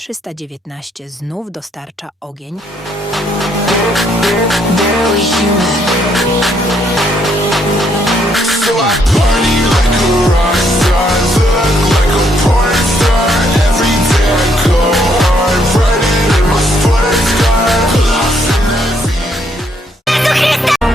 319 znów dostarcza ogień.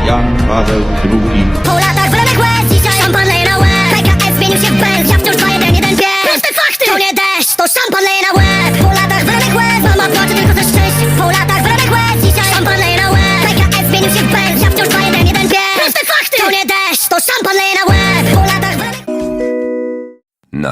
Jan Paweł II. Po latach wlenek łez, dzisiaj szampan leje na łeb PKS zmienił się w Benz,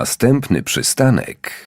Następny przystanek.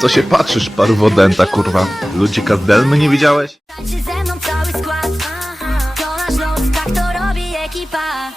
Co się patrzysz, parwodenta, kurwa? Ludzika z Delmy nie widziałeś? Tańczy ze mną cały skład To nasz los, tak to robi ekipa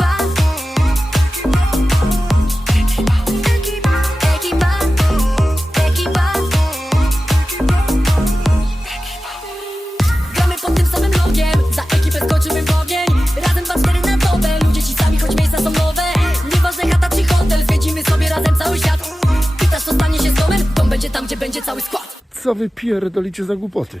Co wy pierdolicie za głupoty?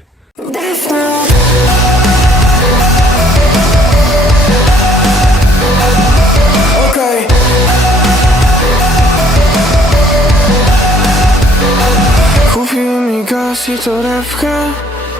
Kupił mi gaz i torebkę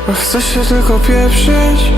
A chcesz się tylko pieprzyć?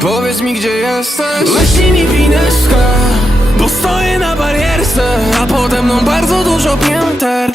Powiedz mi gdzie jesteś Myśli mi wineska Bo stoję na barierce A pode mną bardzo dużo pięter.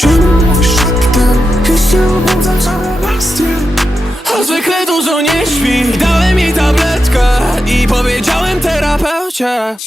A zwykle dużo nie śpi. Dałem jej tabletkę I powiedziałem terapeucie.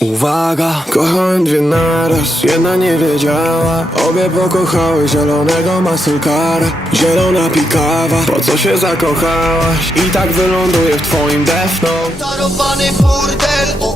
Uwaga, kochałem dwie naraz, jedna nie wiedziała. Obie pokochały zielonego masylkara Zielona pikawa, po co się zakochałaś? I tak wyląduję w twoim defno Czarowany burdel, o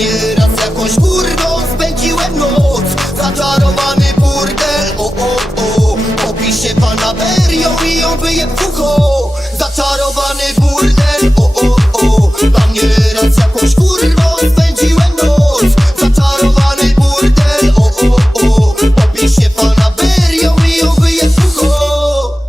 nieraz jakąś kurwą spędziłem noc. Zaczarowany burdel, o o o. Opiszę fanaberią i ją wyje w ucho Zaczarowany burdel, o o o. Tam nieraz jakąś kurwą spędziłem noc. Zaczarowany burdel, o o o. Opiszę fanaberią i ją wyje w ucho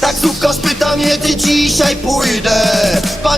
Taksówkarz pyta mnie, ty dzisiaj pójdę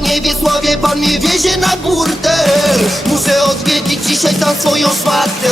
Panie Wiesławie, pan mnie wiezie na burdel Muszę odwiedzić dzisiaj tam swoją szmatkę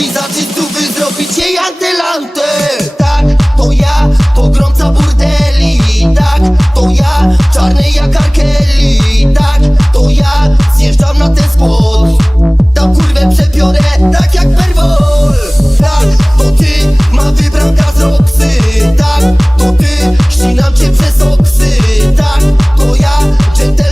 I za czystówy zrobić jej antylantę. Tak, to ja, pogromca burdeli. Tak, to ja, czarny jak Arkeli. Tak,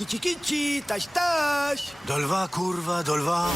Kici kici, taś taś. Do lwa, kurwa, do lwa.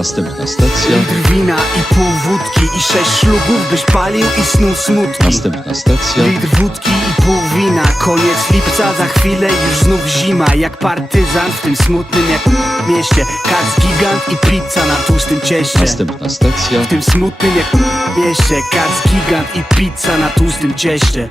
Następna stacja. Litr wina i pół wódki I sześć ślubów byś palił i snuł smutki Następna stacja. Litr wódki i pół wina Koniec lipca, za chwilę już znów zima Jak partyzant w tym smutnym jak mieście Kac gigant i pizza na tłustym cieście Następna stacja. W tym smutnym jak mieście Kac gigant i pizza na tłustym cieście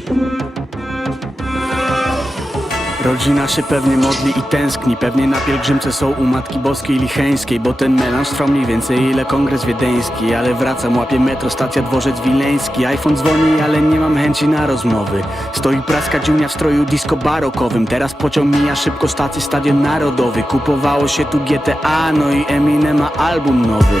Rodzina się pewnie modli i tęskni Pewnie na pielgrzymce są u Matki Boskiej Licheńskiej Bo ten melanż trwa mniej więcej ile kongres wiedeński Ale wracam, łapię metro, stacja dworzec wileński iPhone dzwoni, ale nie mam chęci na rozmowy. Stoi praska dziunia w stroju disco barokowym Teraz pociąg mija szybko stację Stadion Narodowy Kupowało się tu GTA, no i Eminem ma album nowy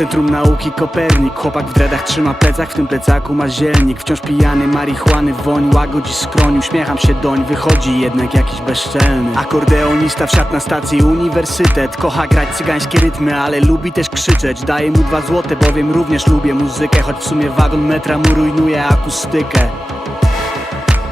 Centrum Nauki Kopernik. Chłopak w dreadach trzyma plecak, w tym plecaku ma zielnik. Wciąż pijany, marihuany, woń łagodzi skroń. Uśmiecham się doń, wychodzi jednak jakiś bezczelny. Akordeonista wsiadł na stacji uniwersytet. Kocha grać cygańskie rytmy, ale lubi też krzyczeć. Daję mu dwa złote, bowiem również lubię muzykę Choć w sumie wagon metra mu rujnuje akustykę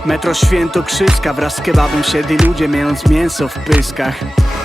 Metro Świętokrzyska wraz z kebabem siedli ludzie mając mięso w pyskach.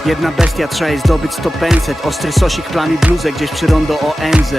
Jedna bestia trzeba jej zdobyć 100 penset Ostry sosik plami bluzę gdzieś przy rondo ONZ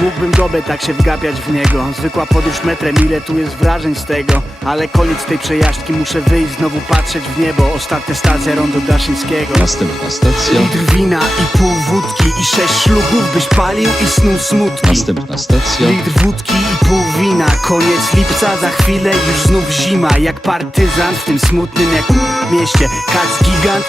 Mógłbym dobę tak się wgapiać w niego. Zwykła podróż metrem, ile tu jest wrażeń z tego? Ale koniec tej przejażdżki, muszę wyjść, znowu patrzeć w niebo. Ostatnia stacja rondo Daszyńskiego. Następna stacja. Litr wina i pół wódki i sześć szlugów byś palił i snuł smutki. Następna stacja. Litr wódki i pół wina. Koniec lipca, za chwilę już znów zima. Jak partyzant w tym smutnym jak mieście. Kac gigant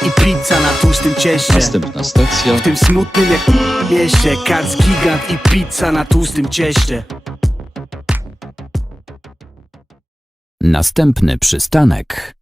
i pizza na tłustym cieście. Następna stacja. W tym smutnym jak mieście. Kac gigant i pizza na tłustym cieście Następny przystanek.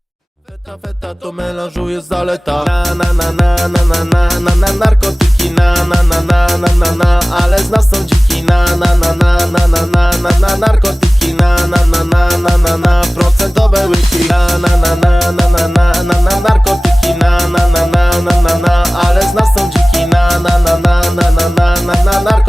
Feta, feta to melanżu jest zaleta Na na na na na na na na na narkotyki Na na na na na na na ale z nas są dziki Na na na na na na na na na narkotyki Na na na na na na na procentowe łyki Na na na na na na na na na narkotyki Na na na na na na na ale z nas są dziki Na na na na na na na na na narkotyki Na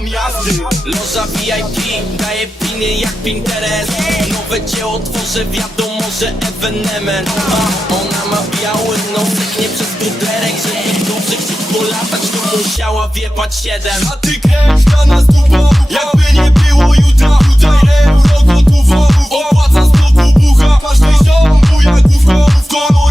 mam jazdy Loża VIP, daje piny jak Pinterest. Nowe dzieło tworzę, wiadomo, że ewenement. A ona ma biały nosek, nie przez buderek Żeby dobrze chcieć polatać, to musiała wiepać siedem. A ty kręć na nas dupa, jakby nie było jutra Tutaj euro gotowa, opłaca z bloku bucha. Każdy ziom, buja główką, kolor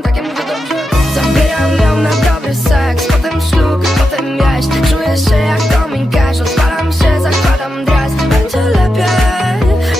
Takie mówię dobrze. Zabieram ją na dobry seks. Potem ślub, potem jaźń Czuję się jak Domin Cash. Odpalam się, zakładam dres Będzie lepiej,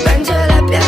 będzie lepiej.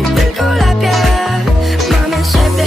I tylko lepiej Mamy siebie.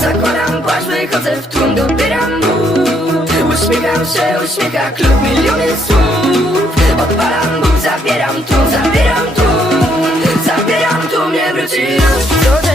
Zakładam płaszcz, wychodzę w tłum Dobieram but. Uśmiecham się, uśmiecha klub Miliony słów. Odpalam but, zabieram tu, zabieram tu Zabieram tu, nie wróci już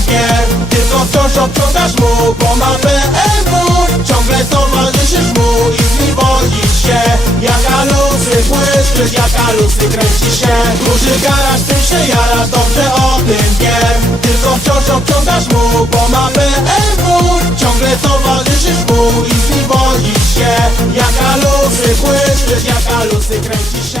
lucy kręci się.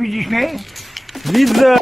Widzisz mnie? Widzę!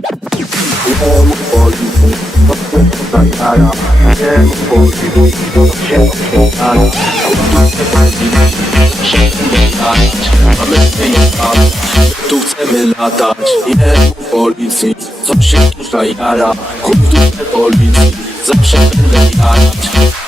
Tu chcemy latać, nie mów policji. Co się tutaj jara, kup tu policji. Zawsze będę jarać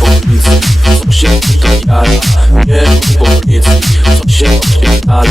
Policji, co się odpierdala Nie policji, co się się tutaj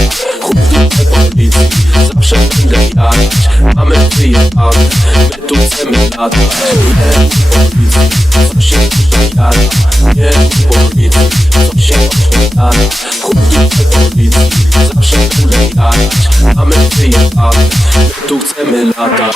policji, zawsze będę jarać Mamy wyjebane, my tu chcemy latać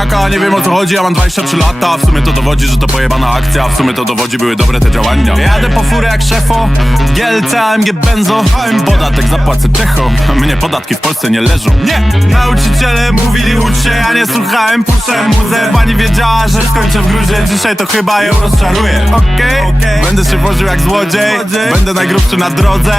dzieciaka Nie wiem o co chodzi, ja mam 23 lata. W sumie to dowodzi, że to pojebana akcja. W sumie to dowodzi, były dobre te działania. Jadę po furę jak szefo. GLC, AMG, Benzo. AM podatek zapłacę Czecho. Mnie podatki w Polsce nie leżą. Nie! Nauczyciele mówili ucz się Ja nie słuchałem, puszczałem muzę. Pani wiedziała, że skończę w gruzie. Dzisiaj to chyba ją rozczaruję. Okej? Będę się woził jak złodziej. Będę najgrubszy na drodze.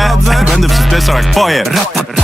Będę przyspieszał jak pojer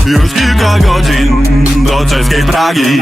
Już kilka godzin do czeskiej Pragi.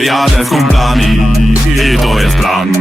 Jadę z kumplami i to jest plan.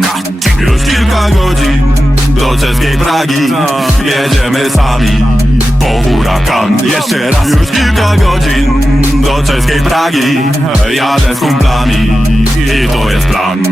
Już kilka godzin do czeskiej Pragi. Jedziemy sami po hurakan. Jeszcze raz Już kilka godzin do czeskiej Pragi. Jadę z kumplami. I to jest plan.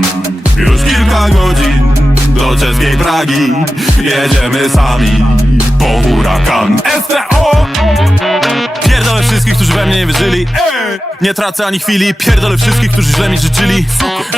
Już kilka godzin do czeskiej Pragi. Jedziemy sami po hurakan. STO Pierdolę wszystkich, którzy we mnie nie wierzyli! Nie tracę ani chwili Pierdolę wszystkich, którzy źle mi życzyli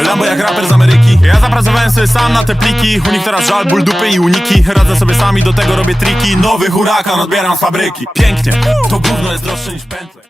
Lambo jak raper z Ameryki Ja zapracowałem sobie sam na te pliki U nich teraz żal, ból dupy i uniki Radzę sobie sami, do tego robię triki Nowy hurakan odbieram z fabryki Pięknie, to gówno jest droższe niż pętle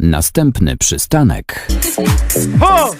Następny przystanek. O!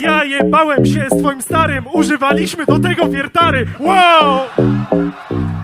Ja jebałem się z twoim starym! Używaliśmy do tego wiertary! Wow!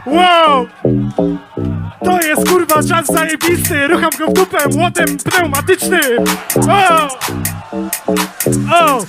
Wow! To jest kurwa czas zajebisty, rucham go w dupę młotem pneumatycznym. O! O!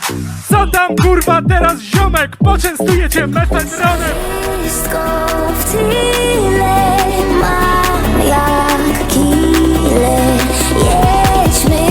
Co tam kurwa teraz ziomek, poczęstuję cię mefedronem. Wszystko w tyle ma jak kile Jedźmy,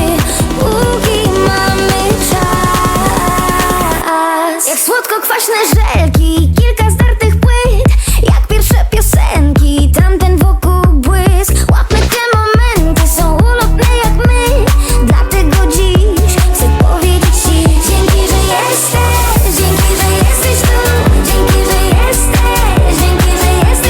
póki mamy czas Jak słodko-kwaśne żelki,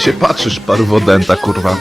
się patrzysz, parwodenta, kurwa?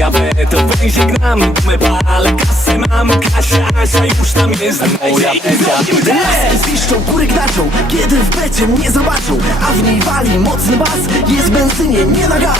Ja to będzie gram My ale kasy mam. Kasia, Asia już tam jest. Moja Pecia Lasy zwiszczą, kury knaczą Kiedy w becie mnie zobaczą. A w niej wali mocny bas Jest benzynie, nie na gaz.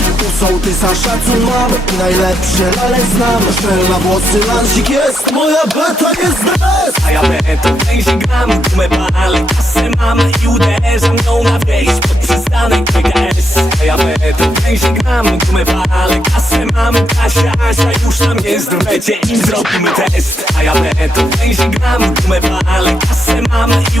Tu sołtysa szacun mam I najlepsze lale znam Szczelna włosy lansik jest. Moja beta the best A ja to będzie gram. My ale kasy mam I uderzam ją na wieś Pod przystanek PGS A ja to będzie gram. My ale kasy mam. Kasia, Asia już tam jest. Będzie im zrobimy test. A ja to będzie gram. My ale kasy mam I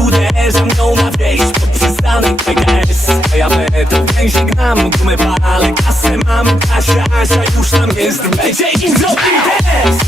uderzam ją na wieś Pod przystanek PGS A ja to będzie gram. My ale kasy mam. Kasia, Asia już tam jest Będzie im zrobimy test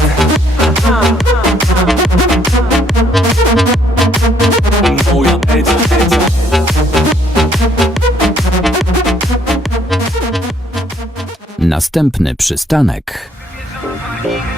Moja Następny przystanek.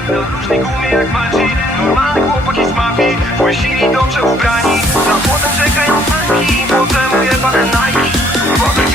Na różnej gumie jak Bungie Normalne chłopaki z mafii Łysini dobrze ubrani Za płotem czekają fanki Potem ujebane Nike. Potem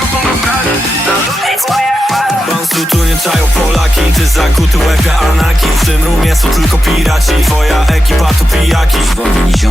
Czają Polaki Ty zakuty łebia anaki W tym rumie są tylko piraci Twoja ekipa to pijaki.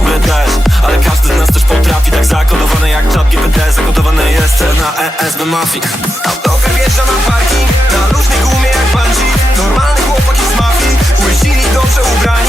My też, ale każdy z nas też potrafi. Tak zakodowane jak czat GPT Zakodowane jest na ESB mafii. Autokar wjeżdża na parking Na różnej gumie jak Bungie Normalne chłopaki z mafii. Łysini dobrze ubrani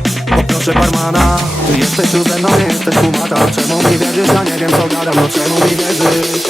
Poproszę barmana Ty jesteś tu ze mną, jesteś kumata Czemu mi wierzysz? Ja nie wiem co gadam No czemu mi wierzysz?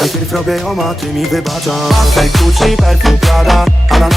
Najpierw robię ją, a ty mi wybaczasz Pasek Gucci, perfum Prada A na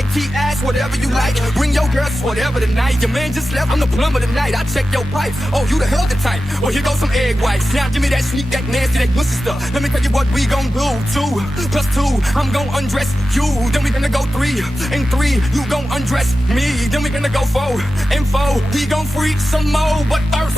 like T-ass, whatever you like. Bring your girls, whatever tonight. Your man just left, I'm the plumber tonight. I check your pipes. Oh, you the hell the type. Well, here goes some egg whites. Now give me that sneak, that nasty, that pussy stuff. Let me tell you what we gon' do. Two plus two, I'm gon' undress you. Then we gonna go three and three, you gon' undress me. Then we gonna go four and four, we gon' freak some more. But first,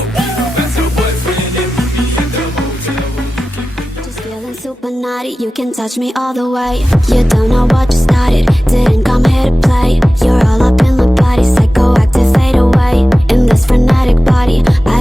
super naughty, you can touch me all the way. You don't know what you started, didn't come here to play. You're all up in my body, psychoactive fade away. In this frenetic body, I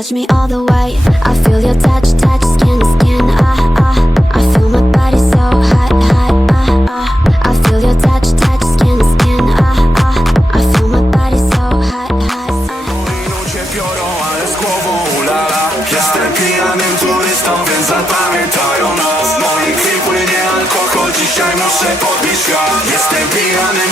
touch me all the way. I feel your touch. touch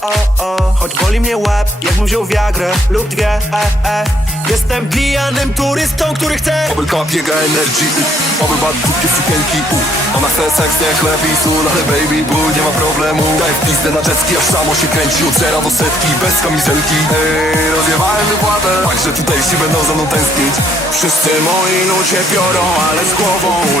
o, o Choć boli mnie łeb, jakbym wziął wiagrę lub dwie, e, e. Jestem pijanym turystą, który chce Obelka biega energii, u. Obelba dupkie sukienki, u. Ona chce seks, nie chleb i sól, no ale baby bój, nie ma problemu. Daj w pizdę na czeski, aż samo się kręci Od zera do setki, bez kamizelki. Ej, rozjebałem wypłatę. Także tutaj się będą za mną tęsknić. Wszyscy moi ludzie biorą, ale z głową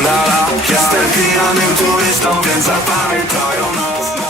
lala Jestem pijanym turystą, więc zapamiętają nas.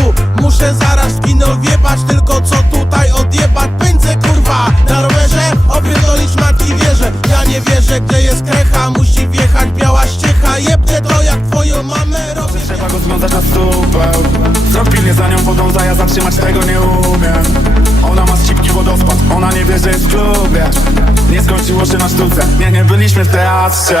patrzę.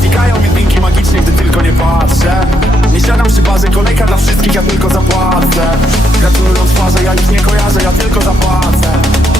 Znikają mi dźwięki magiczne, gdy tylko nie patrzę. Nie siadam przy barze, kolejka dla wszystkich, ja tylko zapłacę. Gratulują twarze, ja ich nie kojarzę, ja tylko zapłacę.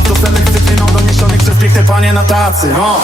To selek z cytryną doniesionych przez piękne panie na tacy, no.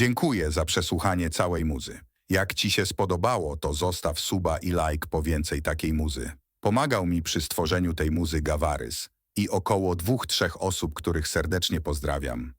Dziękuję za przesłuchanie całej muzy. Jak Ci się spodobało, to zostaw suba i like po więcej takiej muzy. Pomagał mi przy stworzeniu tej muzy Gawarys i około dwóch, trzech osób, których serdecznie pozdrawiam.